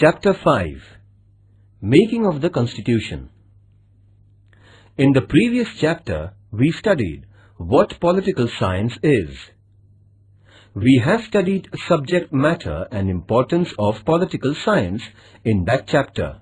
Chapter 5 Making of the Constitution In the previous chapter, we studied what political science is. We have studied subject matter and importance of political science in that chapter.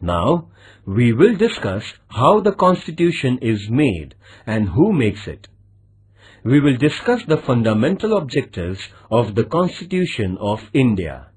Now, we will discuss how the constitution is made and who makes it. We will discuss the fundamental objectives of the Constitution of India.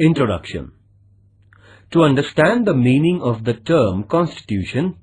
Introduction To understand the meaning of the term constitution,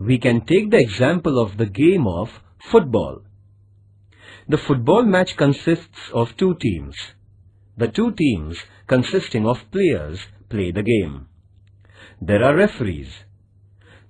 we can take the example of the game of football. The football match consists of two teams. The two teams consisting of players play the game. There are referees.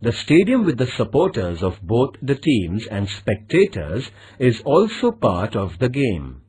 The stadium with the supporters of both the teams and spectators is also part of the game.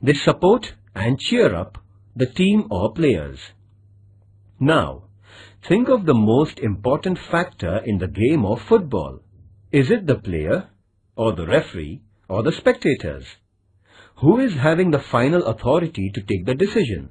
They support and cheer up the team or players. Now, think of the most important factor in the game of football. Is it the player, or the referee, or the spectators? Who is having the final authority to take the decision?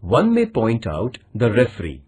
One may point out the referee,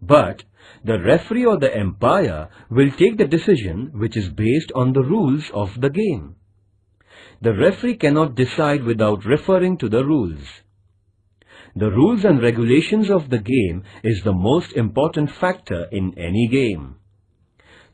but the referee or the umpire will take the decision which is based on the rules of the game. The referee cannot decide without referring to the rules. The rules and regulations of the game is the most important factor in any game.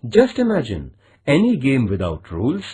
Just imagine any game without rules.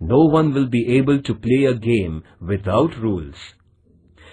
No one will be able to play a game without rules.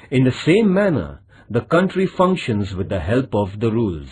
In the same manner, the country functions with the help of the rules.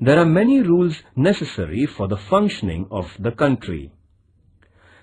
There are many rules necessary for the functioning of the country.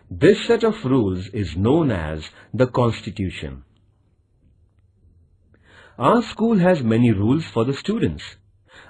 This set of rules is known as the Constitution. Our school has many rules for the students.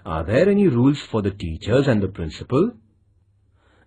Are there any rules for the teachers and the principal?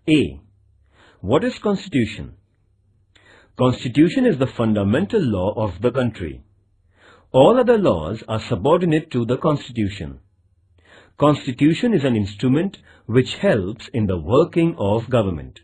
A. What is Constitution? Constitution is the fundamental law of the country. All other laws are subordinate to the Constitution. Constitution is an instrument which helps in the working of government.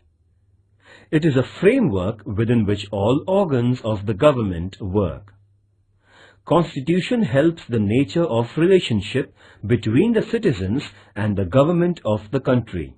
It is a framework within which all organs of the government work. Constitution helps the nature of relationship between the citizens and the government of the country.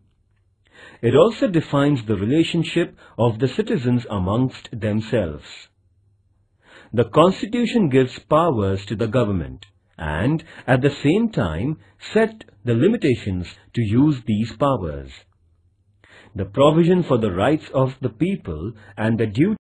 It also defines the relationship of the citizens amongst themselves. The Constitution gives powers to the government and at the same time set the limitations to use these powers. The provision for the rights of the people and the duty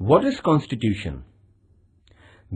What is Constitution?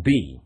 B.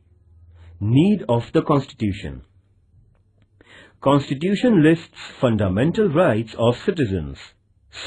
Need of the Constitution Constitution lists fundamental rights of citizens.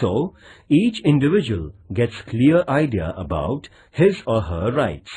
So, each individual gets clear idea about his or her rights.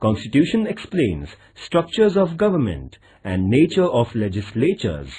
Constitution explains structures of government and nature of legislatures,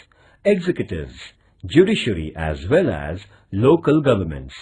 executives, judiciary as well as local governments.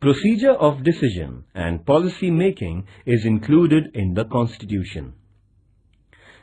Procedure of decision and policy making is included in the Constitution.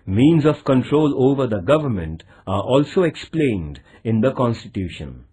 Means of control over the government are also explained in the Constitution.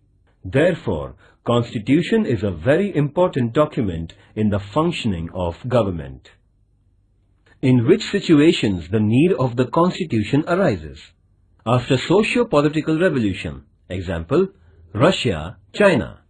Therefore, Constitution is a very important document in the functioning of government. In which situations the need of the Constitution arises? After socio-political revolution, example, Russia, China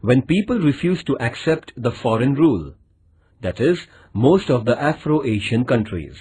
when people refuse to accept the foreign rule, that is, most of the Afro-Asian countries.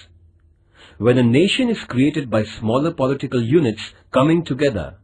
When a nation is created by smaller political units coming together,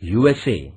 USA.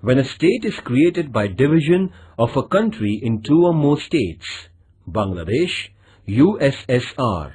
When a state is created by division of a country in two or more states, Bangladesh, USSR.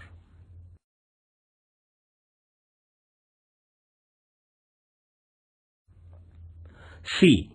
C.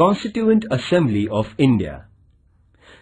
Constituent Assembly of India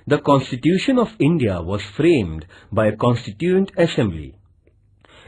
The Constitution of India was framed by a Constituent Assembly.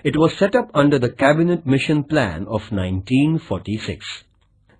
It was set up under the Cabinet Mission Plan of 1946.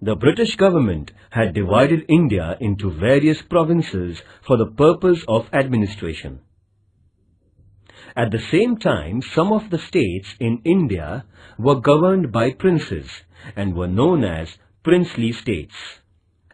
The British government had divided India into various provinces for the purpose of administration. At the same time, some of the states in India were governed by princes and were known as princely states.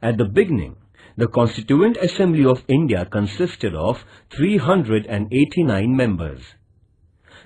At the beginning, The Constituent Assembly of India consisted of 389 members.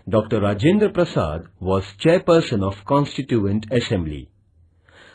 Dr. Rajendra Prasad was chairperson of Constituent Assembly.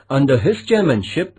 Under his chairmanship,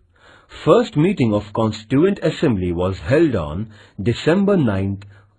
first meeting of Constituent Assembly was held on December 9,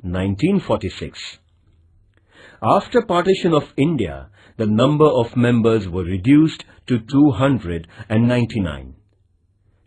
1946. After partition of India, the number of members were reduced to 299.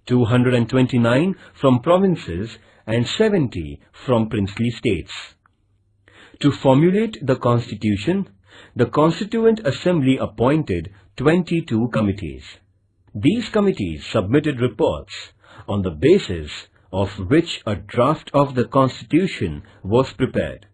229 from provinces and 70 from princely states. To formulate the constitution, the Constituent Assembly appointed 22 committees. These committees submitted reports on the basis of which a draft of the constitution was prepared.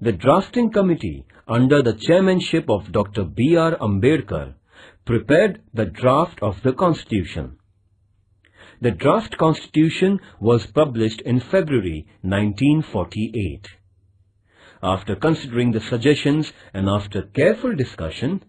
The drafting committee under the chairmanship of Dr. B.R. Ambedkar prepared the draft of the constitution. The draft constitution was published in February 1948. After considering the suggestions and after careful discussion,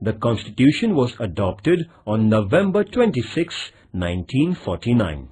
the constitution was adopted on November 26, 1949.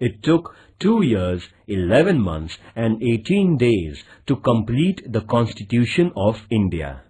It took 2 years, 11 months and 18 days to complete the Constitution of India.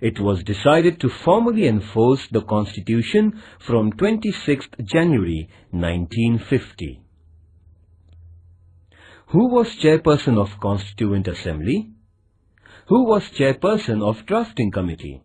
It was decided to formally enforce the Constitution from 26th January 1950. Who was chairperson of Constituent Assembly? Who was chairperson of Drafting Committee?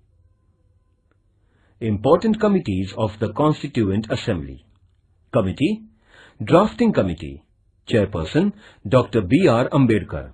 Important committees of the Constituent Assembly. Committee Drafting Committee Chairperson Dr. B.R. Ambedkar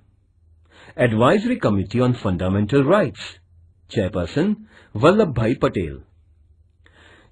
Advisory Committee on Fundamental Rights Chairperson Vallabhbhai Patel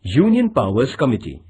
Union Powers Committee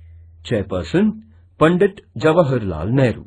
Chairperson Pandit Jawaharlal Nehru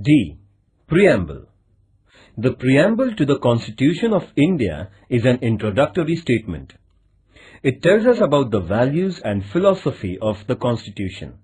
D. Preamble The preamble to the Constitution of India is an introductory statement. It tells us about the values and philosophy of the Constitution.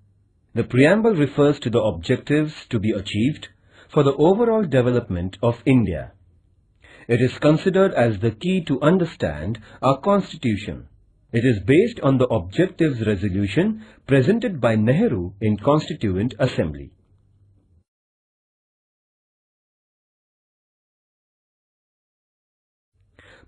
The preamble refers to the objectives to be achieved for the overall development of India. It is considered as the key to understand our Constitution. It is based on the Objectives Resolution presented by Nehru in Constituent Assembly.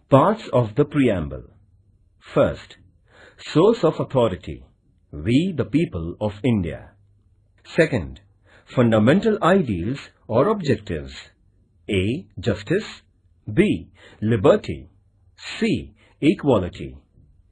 Parts of the Preamble First, source of authority, we the people of India. Second, fundamental ideals or objectives, A. Justice, B. Liberty, C. Equality,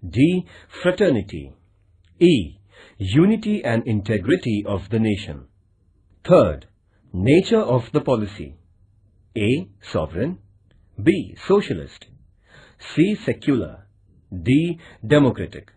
D. Fraternity, E. Unity and integrity of the nation. Third, nature of the policy, A. Sovereign, B. Socialist, C. Secular, D. Democratic.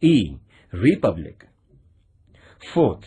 E. Republic. Fourth,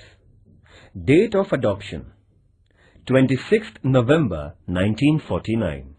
date of adoption 26th November 1949.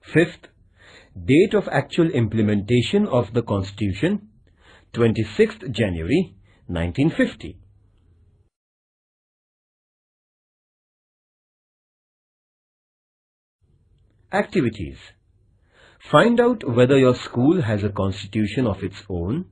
Fifth, date of actual implementation of the Constitution 26th January 1950. Activities Find out whether your school has a constitution of its own.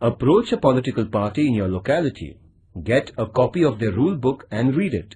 Approach a political party in your locality. Get a copy of their rule book and read it.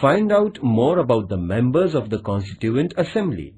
Find out more about the members of the Constituent Assembly.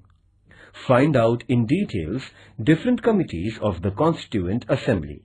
Find out in details different committees of the Constituent Assembly.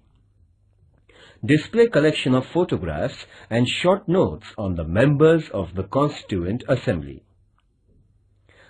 Display collection of photographs and short notes on the members of the Constituent Assembly.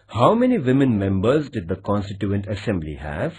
How many women members did the Constituent Assembly have?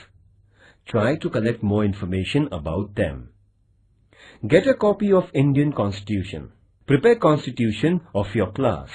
Try to collect more information about them. Get a copy of Indian Constitution. Prepare Constitution of your class.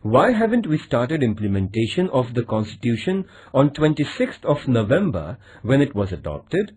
Why haven't we started implementation of the Constitution on 26th of November when it was adopted?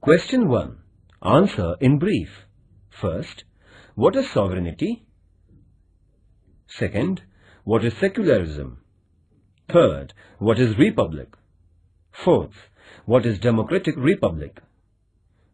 Question 1. Answer in brief. First, what is sovereignty? Second, what is secularism? Third, what is republic? Fourth, what is democratic republic?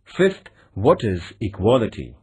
Fifth, what is equality?